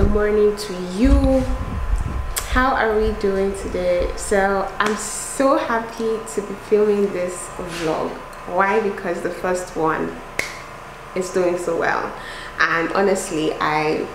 the morning to you. How are we doing today? So i'm so happy to be filming this vlog. Why? Because the first one is doing so well. And honestly i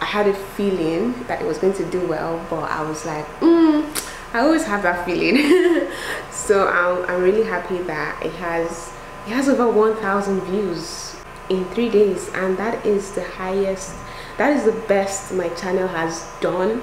i had a feeling that it was going to do well but i was like mm, i always have that feeling. So I'm, I'm really happy that it has it has over 1000 views in three days and that is the highest that is the best my channel has done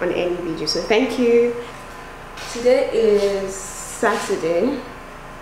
on any video. So thank you. Today is saturday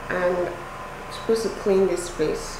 and I'm supposed to clean this place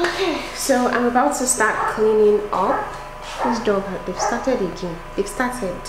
okay so i'm about to start cleaning up. This dog they've started again. They've started.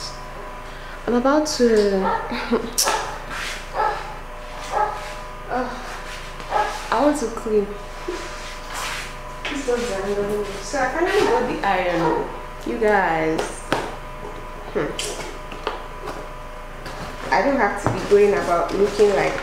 I'm about to oh, i want to clean so I finally got the iron. You guys. Hmm. I don't have to be going about looking like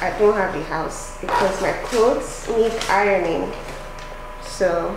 I don't have a house because my clothes need ironing. So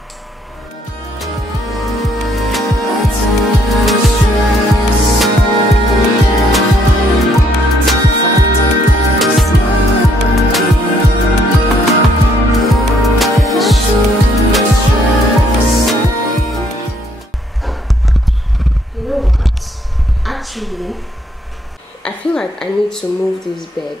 I need to move this bed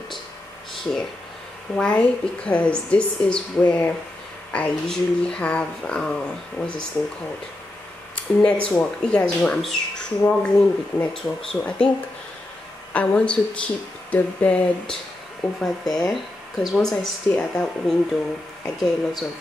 here. Why? Because this is where I usually have, uh, what's this thing called? Network. You guys know I'm struggling with network. So I think I want to keep the bed over there because once I stay at that window, I get a lot of,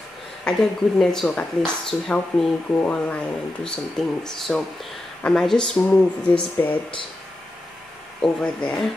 I get good network at least to help me go online and do some things. So I might just move this bed over there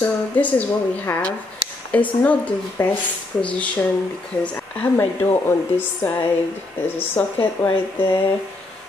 so this is what we have. It's not the best position because I have my door on this side. There's a socket right there.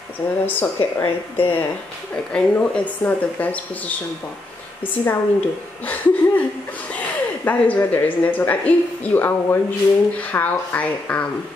There's another socket right there. Like I know it's not the best position but you see that window? That is where there is network. And if you are wondering how I am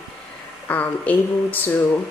um, able to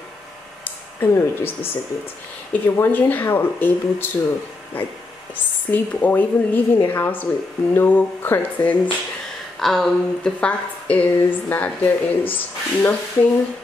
let me reduce this a bit. If you're wondering how I'm able to like sleep or even live in a house with no curtains um, the fact is that there is nothing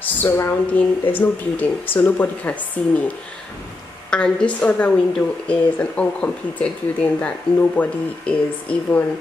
surrounding there's no building so nobody can see me. And this other window is an uncompleted building that nobody is even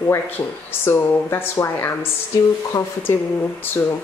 working. So that's why i'm still comfortable to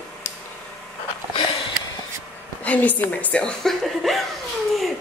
let me see myself.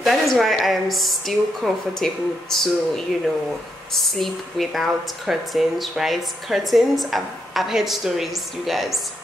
That is why I am still comfortable to, you know, sleep without curtains, right? Curtains, I've, I've heard stories, you guys.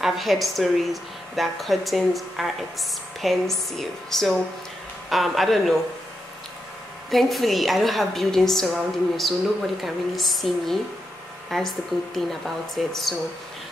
I've heard stories that curtains are expensive. So, um, I don't know. Thankfully, I don't have buildings surrounding me, so nobody can really see me. That's the good thing about it. So,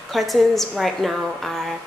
curtains right now are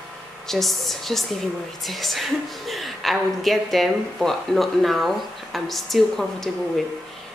just just leave it where it is i would get them but not now i'm still comfortable with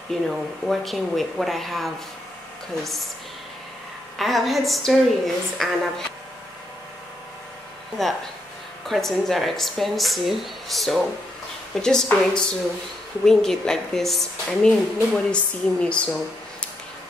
you know working with what i have because i have had stories and i've had that curtains are expensive so we're just going to wing it like this i mean nobody's seeing me so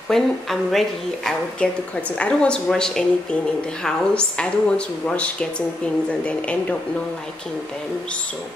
when I'm ready, I would get the curtains. I don't want to rush anything in the house. I don't want to rush getting things and then end up not liking them. So,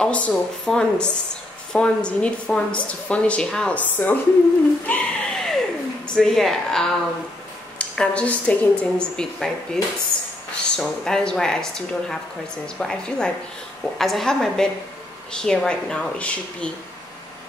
also funds, funds. You need funds to furnish a house. So, so yeah, um, I'm just taking things bit by bit. So that is why I still don't have curtains. But I feel like well, as I have my bed here right now, it should be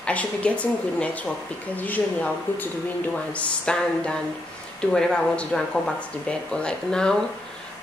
I should be getting good network because usually I'll go to the window and stand and do whatever I want to do and come back to the bed. But like now,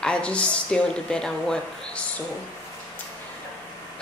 I just stay on the bed and work. So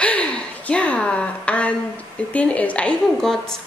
yeah and the thing is i even got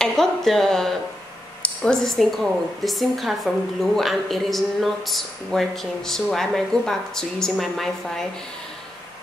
i got the what's this thing called? The sim card from Glo and it is not working. So i might go back to using my MiFi.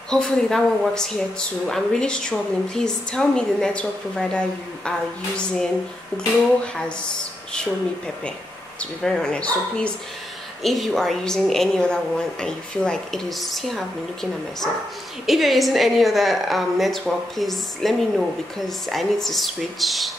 Hopefully that one works here too. I'm really struggling. Please tell me the network provider you are using. Glo has shown me pepe to be very honest. So please if you are using any other one and you feel like it is see i've been looking at myself. If you're using any other um, network please let me know because i need to switch.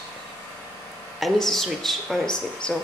I need to switch honestly. So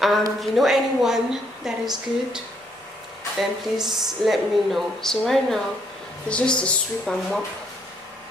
um, if you know anyone that is good then please let me know. So right now it's just to sweep and mop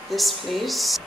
this place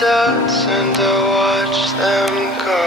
doubts and I watch them go.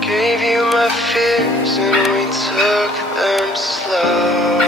Gave you my fears and we took them slow.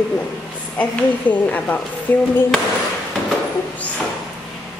Equipment everything about filming oops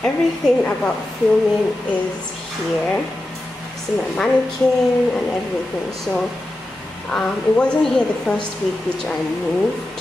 everything about filming is here. See my mannequin and everything. So um, it wasn't here the first week which I moved.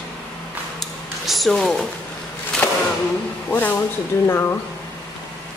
So um, what I want to do now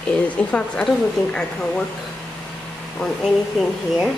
is in fact I don't think I can work on anything here.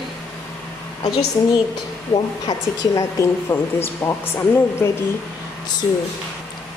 I just need one particular thing from this box. I'm not ready to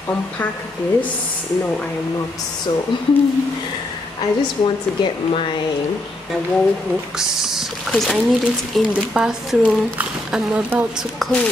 unpack this. No, I am not. So I just want to get my, my wall hooks because I need it in the bathroom I'm about to clean.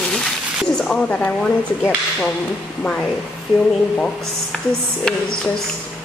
This is all that I wanted to get from my filming box. This is just,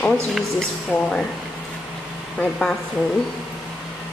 I want to use this for my bathroom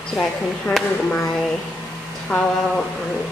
so that I can hang my towel and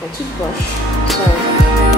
my toothbrush. So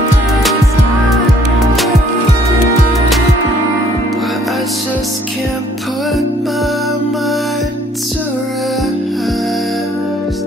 I just can't put my mind to rest.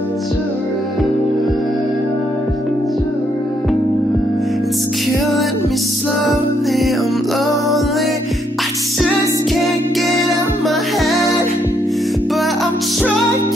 It's killing me slowly. I'm lonely. I just can't get out my head. But I'm trying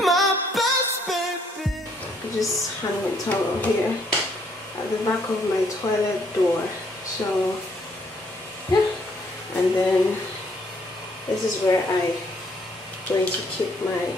my best, baby. I just hang my towel here at the back of my toilet door. So and then this is where I going to keep my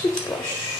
toothbrush.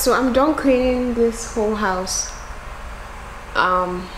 So I'm done cleaning this whole house. Um,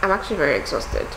I'm actually very exhausted.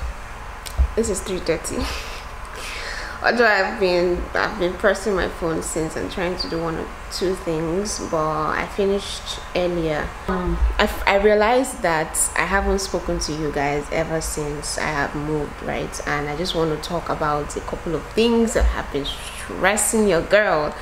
This is 3:30. although I've been I've been pressing my phone since and trying to do one or two things but I finished earlier um, I, I realized that I haven't spoken to you guys ever since I have moved right and I just want to talk about a couple of things that have been stressing your girl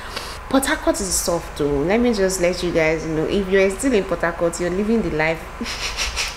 Port Harcourt is soft though let me just let you guys know if you're still in Port Harcourt you're living the life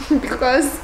because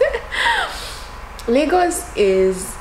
Lagos is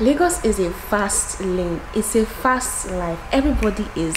Lagos is a fast lane. It's a fast life. Everybody is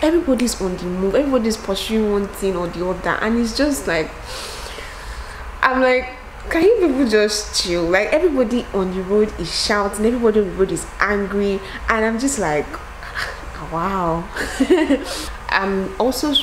everybody's on the move. Everybody's pursuing one thing or the other, and it's just like I'm like, can you people just chill? Like everybody on the road is shouting. Everybody on the road is angry, and I'm just like, wow. um. Also,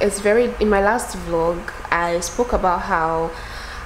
it's very in my last vlog. I spoke about how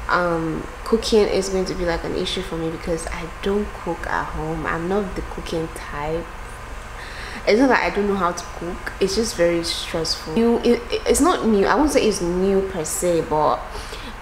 um, cooking is going to be like an issue for me because I don't cook at home. I'm not the cooking type. It's not that I don't know how to cook. It's just very stressful. New, it, it's not new. I won't say it's new per se, but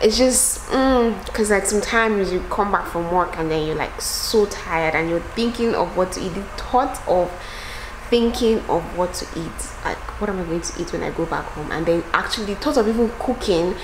it's just because mm, like sometimes you come back from work and then you're like so tired and you're thinking of what to eat. The thought of thinking of what to eat, like what am I going to eat when I go back home, and then actually the thought of even cooking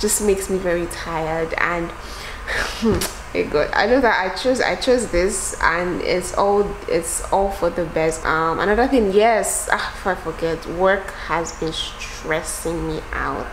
just makes me very tired and hey god i know that i chose i chose this and it's all it's all for the best. Um another thing yes ah, if i forget work has been stressing me out.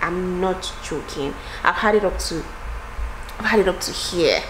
I'm not joking. I've had it up to i've had it up to here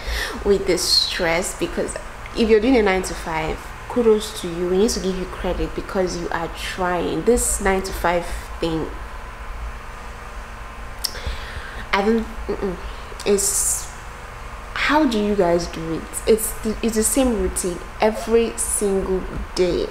with this stress because if you're doing a nine to five kudos to you we need to give you credit because you are trying this nine to five thing I don't. It's how do you guys do it? It's the, it's the same routine every single day.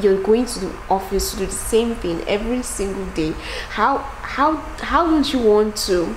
You're going to the office to do the same thing every single day. How how how don't you want to?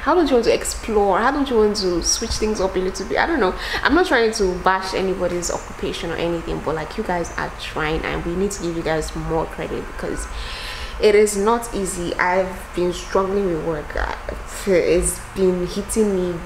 How don't you want to explore? How don't you want to switch things up a little bit? I don't know. I'm not trying to bash anybody's occupation or anything, but like you guys are trying, and we need to give you guys more credit because it is not easy i've been struggling with work it's been hitting me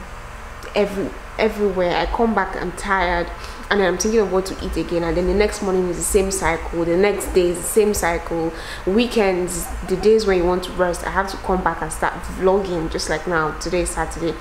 every everywhere i come back i'm tired and i'm thinking of what to eat again and then the next morning is the same cycle the next day is the same cycle weekends the days when you want to rest i have to come back and start vlogging just like now today is saturday.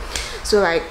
So like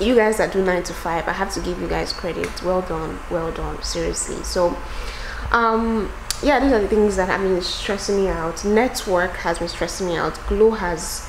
you guys that do nine to five i have to give you guys credit. Well done well done seriously. So um yeah these are the things that have been stressing me out. Network has been stressing me out. Glo has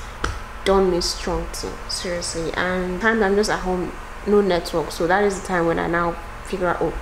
done me strong too seriously. And time i'm just at home no network. So that is the time when i now figure out oh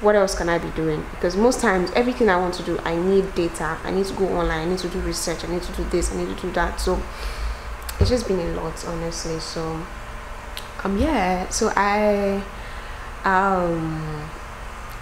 what else can i be doing? Because most times everything i want to do i need data. I need to go online. I need to do research. I need to do this. I need to do that. So it's just been a lot honestly. So um yeah. So i um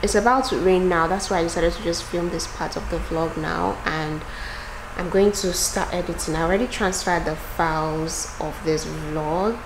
it's about to rain now. That's why i decided to just film this part of the vlog now. And i'm going to start editing. I already transferred the files of this vlog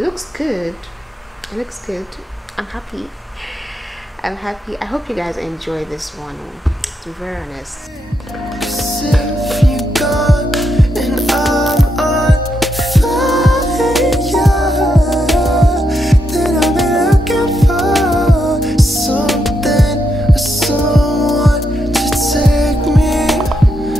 looks good. It looks good. I'm happy. I'm happy. I hope you guys enjoy this one. To be very honest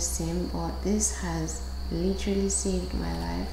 sim but this has literally saved my life.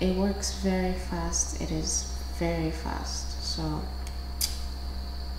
It works very fast. It is very fast. So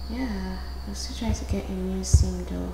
yeah i'll still try to get a new sim though.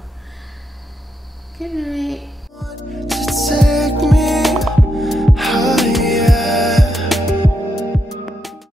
Good night